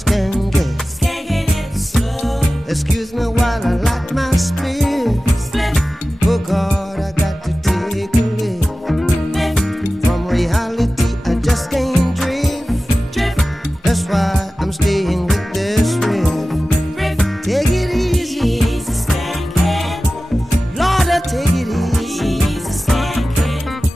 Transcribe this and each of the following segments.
can get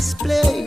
last place.